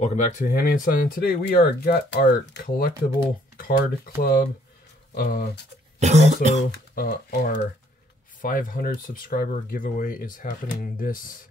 Welcome back to Hammie and Son, and today we are got our collectible card club. Uh, also, uh, our 500 subscriber giveaway is happening this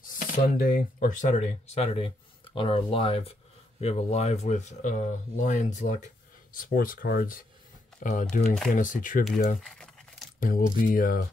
Sunday or Saturday. Saturday on our live. We have a live with uh, Lions Luck Sports Cards uh, doing fantasy trivia, and we'll be uh,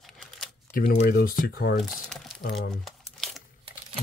giving away those two cards. Um,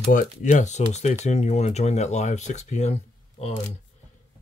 but yeah, so stay tuned. You want to join that live 6 p.m. on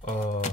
uh,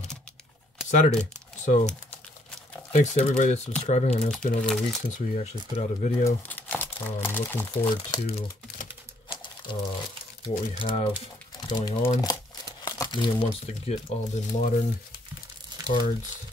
Saturday. So thanks to everybody that's subscribing. I know it's been over a week since we actually put out a video. Um, looking forward to uh, what we have going on. Liam wants to get all the modern cards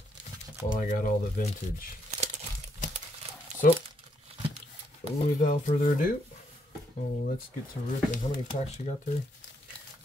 while I got all the vintage. So, without further ado, well, let's get to ripping. How many packs you got there?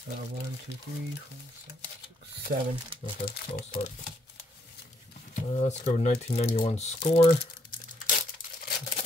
Uh, one, two, three, four, six, seven. Okay, so I'll start. Uh, let's go 1991 score.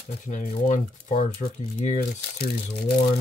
1991, Favre's rookie year. This is Series 1.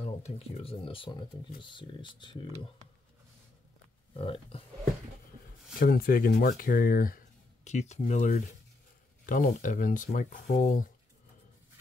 I don't think he was in this one. I think he was Series 2. Alright. Kevin Fagan, Mark Carrier, Keith Millard, Donald Evans, Mike Kroll.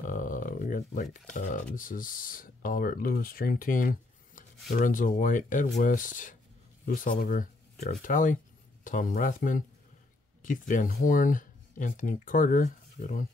Uh, we got like, uh, this is Albert Lewis Dream Team, Lorenzo White, Ed West, Louis Oliver, Jared Talley, Tom Rathman, Keith Van Horne, Anthony Carter, good one,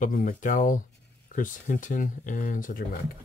Bubba McDowell, Chris Hinton, and Cedric Mack.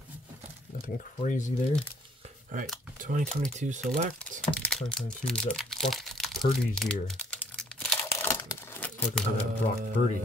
Nothing crazy there. All right, 2022 select. 2022 is that Brock Purdy's year. Looking for that Brock Purdy.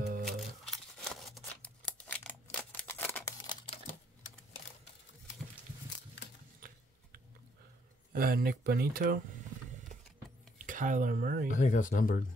Uh, Nick Bonitto. Kyler Murray. I think that's numbered.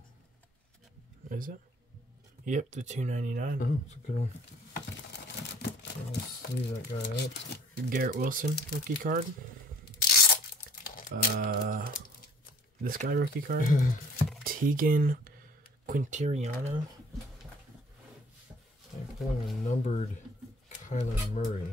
Is it? Yep, the 299. Oh, it's a good one. Let's leave that guy out. Garrett Wilson rookie card. Uh, this guy rookie card. Teagan Quitoriano. I'm pulling a numbered Kyler Murray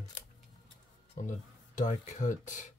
on the die cut.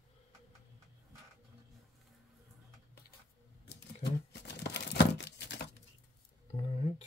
Okay. Alright.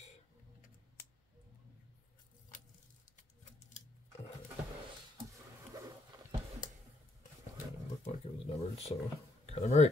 Looked like it was numbered, so Kyler Murray.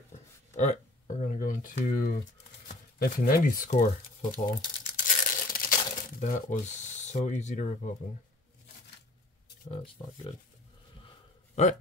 Alright, we're gonna go into 1990 score football. That was so easy to rip open. That's not good. All right.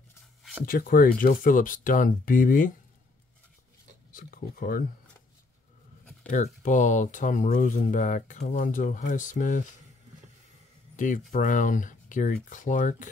Jeff Query, Joe Phillips, Don Beebe. It's a cool card. Eric Ball, Tom Rosenbach, Alonzo Highsmith, Dave Brown, Gary Clark.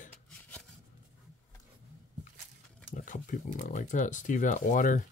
A couple people might like that. Steve Atwater,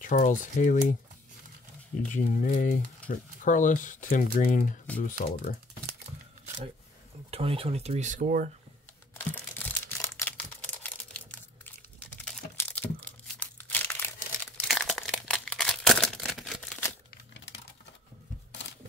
Charles Haley, Eugene May, Rick Carlos, Tim Green, Louis Oliver. 2023 score.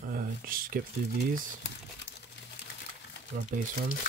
Uh, just skip through these. Our base ones.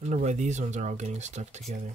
wonder why these ones are all getting stuck together.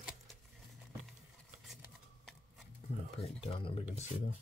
I'm gonna bring it down, nobody can see that.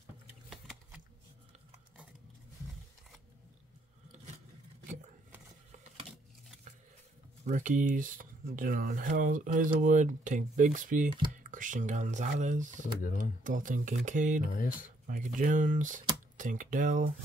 Rookies, Janon Haz- Hazelwood, Tank Bigsby, Christian Gonzalez, That's a good one. Dalton Kincaid, Nice. Micah Jones, Tank Dell,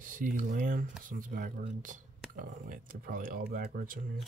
CeeDee Lamb. This one's backwards. Oh, wait, they're probably all backwards from here.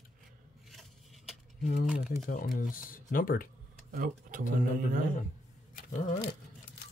No, I think that one is numbered. Oh, to 199. All right.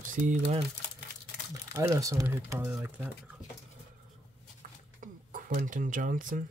CeeDee Lamb. I know someone who'd probably like that. Quentin Johnston.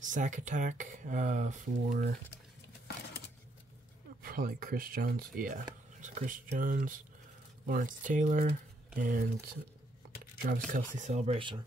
Sack Attack uh, for probably Chris Jones. Yeah, it's Chris Jones, Lawrence Taylor, and Travis Kelce Celebration.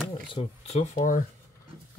All right. So so far,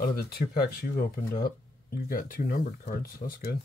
out of the two packs you've opened up, you've got two numbered cards. That's good.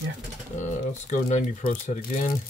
Yeah. Uh, let's go 90 Pro set again.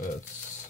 Let's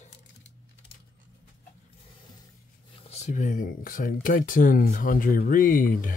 see if anything exciting. Guyton, Andre Reed,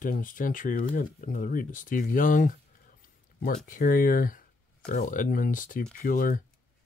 Dennis Gentry. We got another read to Steve Young, Mark Carrier, Darrell Edmonds, Steve Pelluer,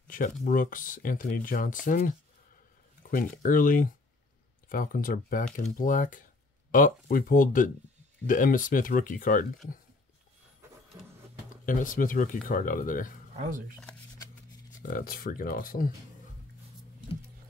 Chet Brooks, Anthony Johnson, Quinn Early. Falcons are back in black. Up, oh, we pulled the the Emmitt Smith rookie card. Emmitt Smith rookie card out of there. Wowzers. That's freaking awesome.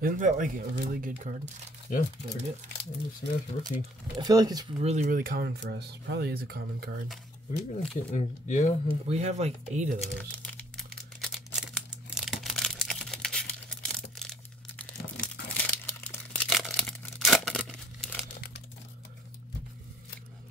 Isn't that like a really good card? Yeah. Emmitt Smith rookie. I feel like it's really, really common for us. Probably is a common card. We've been getting, yeah. We have like eight of those.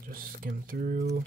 Just skim through.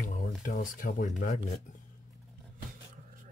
Oh, we're Dallas Cowboy Magnet.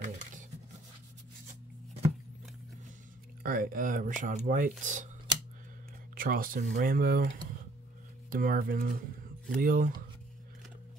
Right. Alright, uh, Rachaad White, Charleston Rambo, DeMarvin Leal,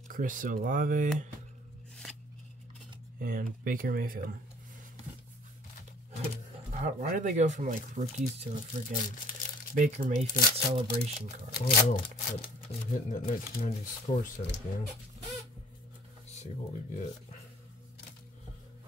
Chris Olave, and Baker Mayfield. How, why did they go from like rookies to a freaking Baker Mayfield celebration card? Oh no, I'm hitting that 1990 score set again. Let's see what we get.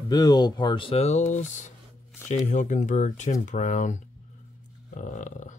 Bill Parcells, Jay Hilgenberg, Tim Brown, uh,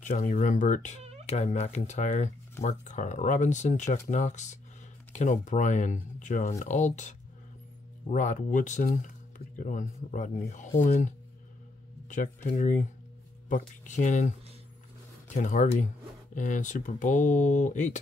Johnny Rembert, Guy McIntyre, Mark Carl Robinson, Chuck Knox, Ken O'Brien, John Alt, Rod Woodson, pretty good one, Rodney Holman, Jack Pendery, Buck Buchanan, Ken Harvey, and Super Bowl 8.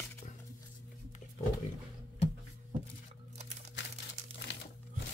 Bowl 8.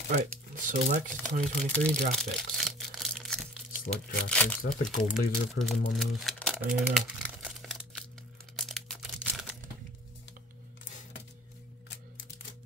Alright, select 2023 draft picks. Select draft picks. Is that the gold laser prism on those? I don't know.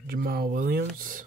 Jamaal Williams,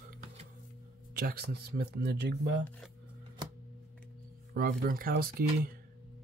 Jackson Smith-Njigba, Rob Gronkowski,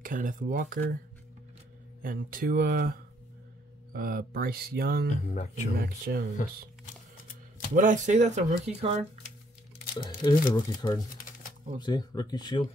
Kenneth Walker, and Tua, uh, Bryce Young, and Mac and Jones. Mac Jones. Would I say that's a rookie card? It is a rookie card. Well, See, rookie shield.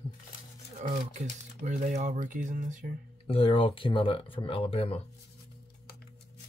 Oh, because were they all rookies in this year? They all came out of, from Alabama.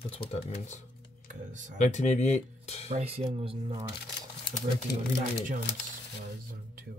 That's what that means. Because 1988. Uh, Bryce Young was not a rookie. when Mac Jones was and Tua.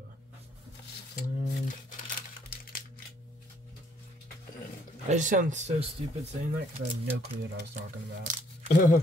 And I just sound so stupid saying that because I have no clue what I was talking about.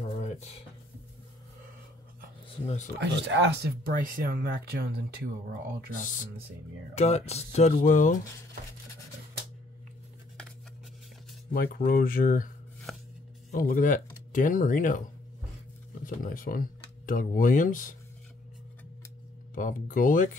all right. It's a nice I just asked if Bryce Young, Mac Jones, and Tua were all drafted in the same year. got Studwell, Mike Rozier. Oh, look at that. Dan Marino. That's a nice one. Doug Williams. Bob Golic.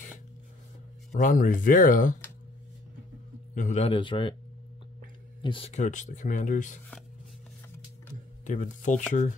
Ron Rivera. You know who that is, right? He used to coach the Commanders. David Fulcher.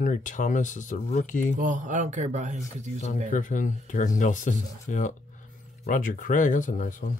Henry Thomas is the rookie. Well, I don't care about him because he was a Don. Griffin, Darren Nelson, yeah. Roger Craig, that's a nice one.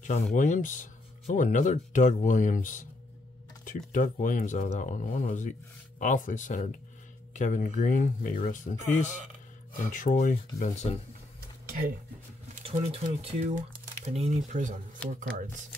John Williams. Oh, another Doug Williams. Two Doug Williams out of that one. One was awfully centered. Kevin Greene, may you rest in peace. And Troy Benson. Okay, 2022 Panini Prism, four cards.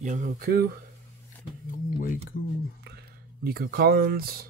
Younghoe Koo, cool. Nico Collins,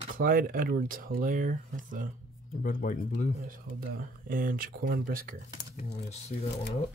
Clyde Edwards Helaire, with the Red, white, and blue. Hold that. And Jaquan Brisker. You want to see that one up?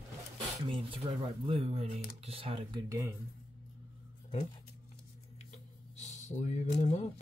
I mean, it's red, white, blue, and he just had a good game. Sleeving him up.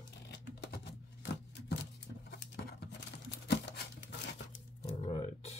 Alright.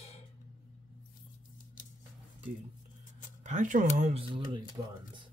Dude, Patrick Mahomes is literally buns.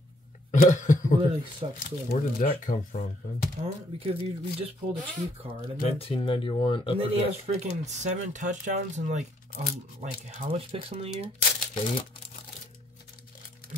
literally sucks so Where did much. that come from, Ben? Huh? Because we, we just pulled a Chief card, and then, 1991 and then he has freaking seven touchdowns and like, um, like how much picks in the year? Eight.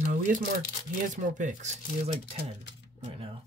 No, he has more. He has more picks. He has like ten right now.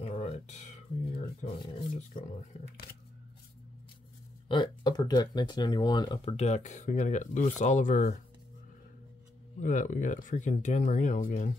Alright, we are going here. What is going on here? Alright, upper deck, 1991, upper deck. We gotta get Louis Oliver, Look at that. We got freaking Dan Marino again.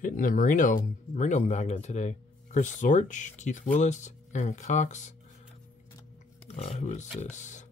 Hitting the Marino Marino magnet today. Chris Zorich, Keith Willis, Aaron Cox. Uh, who is this?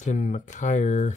Tim McKyer.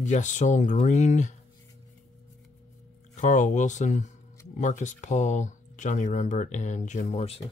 Yasson Green. Carl Wilson. Marcus Paul. Johnny Rembert, and Jim Morrissey.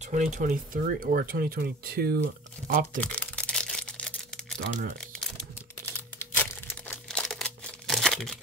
2023 or 2022 Optic Donruss. Optic.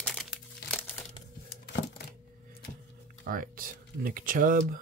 All right, Nick Chubb,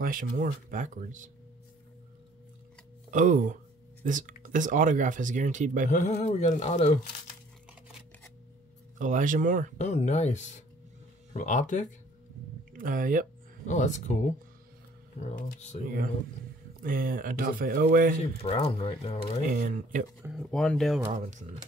Elijah Moore backwards. Oh, this this autograph is guaranteed by we got an auto. Elijah Moore. Oh, nice. From Optic? Uh, yep. Oh, that's cool. Well, so There you you go. And Adafe Owe. brown right now, right? And yep, Wan'Dale Robinson.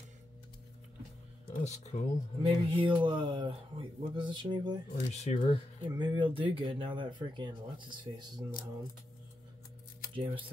That's cool. Maybe he'll uh wait, what position he play? receiver. Yeah, maybe he'll do good now that freaking what's his face is in the home. Jameis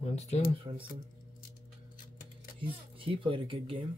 Winston. Jameis Winston. He he played a good game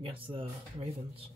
against the Ravens.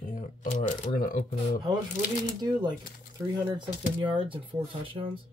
Yeah. All right, we're gonna open it up. How much? What did he do? Like three hundred something yards and four touchdowns.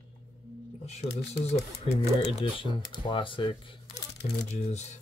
Sure. This is a Premier Edition Classic Images.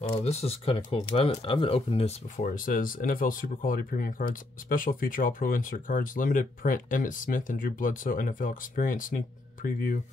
Oh, this is kind of cool because I haven't I haven't opened this before. It says NFL Super Quality Premium Cards, special feature All Pro Insert Cards, limited print Emmitt Smith and Drew Bledsoe NFL Experience sneak preview,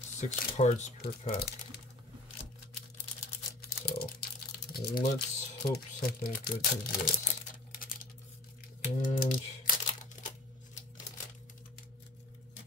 six cards per pack. So let's hope something good is this. And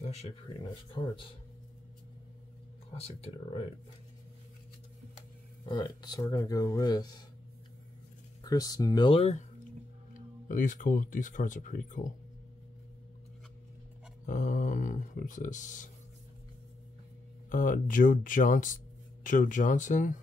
actually pretty nice cards. Classic did it right. Alright, so we're gonna go with Chris Miller. These cool these cards are pretty cool. Um who's this? Uh Joe Johnson Joe Johnson.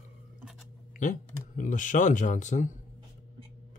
Yeah. LeShon Johnson.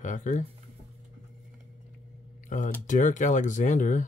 Packer. Uh Derek Alexander.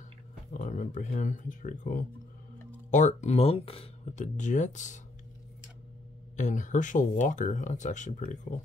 I remember him. He's pretty cool. Art Monk with the Jets. And Herschel Walker. That's actually pretty cool.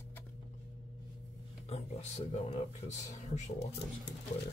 I'm gonna save that one up because Herschel Walker is a good player.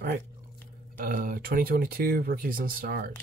All right. Uh, 2022 rookies and stars.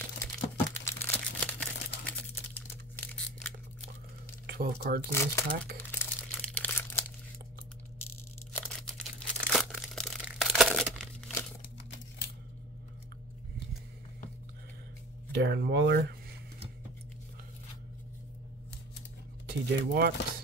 12 cards in this pack. Darren Waller, TJ Watt,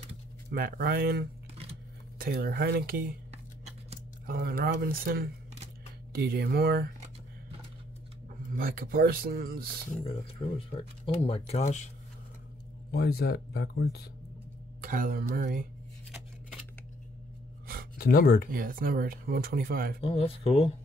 Matt Ryan, Taylor Heinicke, Allen Robinson, DJ Moore, Micah Parsons, I'm gonna throw his back. Oh my gosh. Why is that backwards? Kyler Murray. It's numbered. Yeah, it's numbered 125. Oh, that's cool.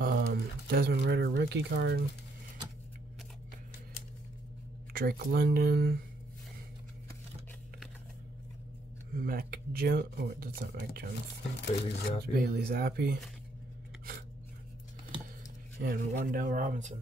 Um, Desmond Ridder rookie card. Drake London. Mac Jones. Oh, wait, that's not Mac Jones. Bailey Zappe. Bailey Zappe. and Wan'Dale Robinson.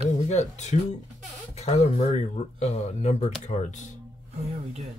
Hey, we got two Kyler Murray uh, numbered cards. Oh, yeah, we did.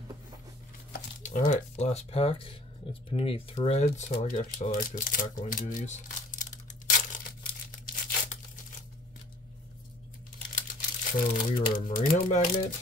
All right, last pack. It's Panini Threads. I like actually I like this pack when we do these. So we were a Marino magnet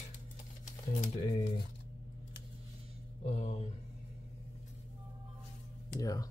and a yeah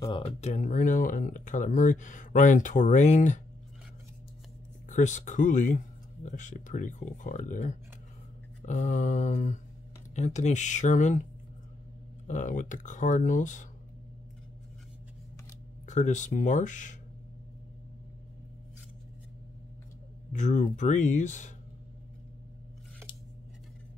uh Dan Marino and Kyler Murray, Ryan Torrain, Chris Cooley, actually a pretty cool card there. Um, Anthony Sherman uh, with the Cardinals. Curtis Marsh. Drew Brees.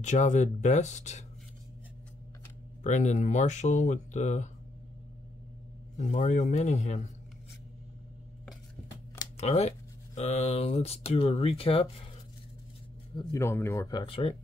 Jahvid Best. Brandon Marshall with the and Mario Manningham. All right, uh, let's do a recap. You don't have any more packs, right?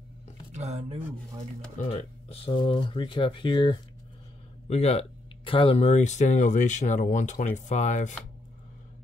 Uh, no, I do not. All right, so recap here. We got Kyler Murray standing ovation out of 125.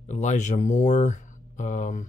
Elijah Moore, um,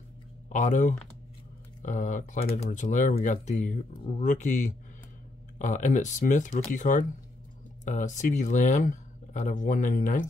auto. uh, Clyde edwards helaire We got the rookie uh, Emmitt Smith rookie card. Uh, CeeDee Lamb out of 199.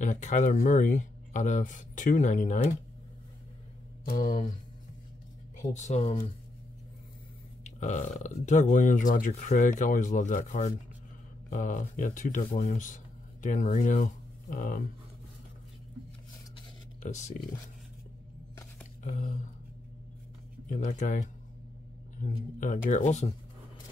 And a Kyler Murray out of 299. Um, pulled some uh, Doug Williams, Roger Craig. Always love that card. Uh, yeah, two Doug Williams. Dan Marino. Um, let's see. Uh, yeah, that guy. And uh, Garrett Wilson.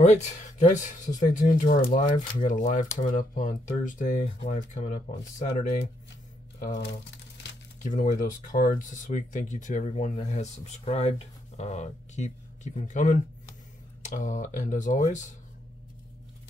All right, guys, so stay tuned to our live. We got a live coming up on Thursday, live coming up on Saturday. Uh, giving away those cards this week. Thank you to everyone that has subscribed. Uh, keep keep them coming. Uh, and as always,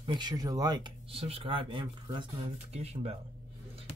make sure to like, subscribe, and press the notification bell.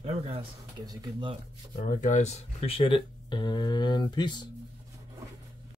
Remember, guys, gives you good luck. All right, guys, appreciate it, and peace.